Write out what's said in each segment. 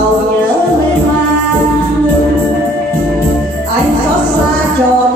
màu nhớ mê man anh xót xa cho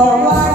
forward.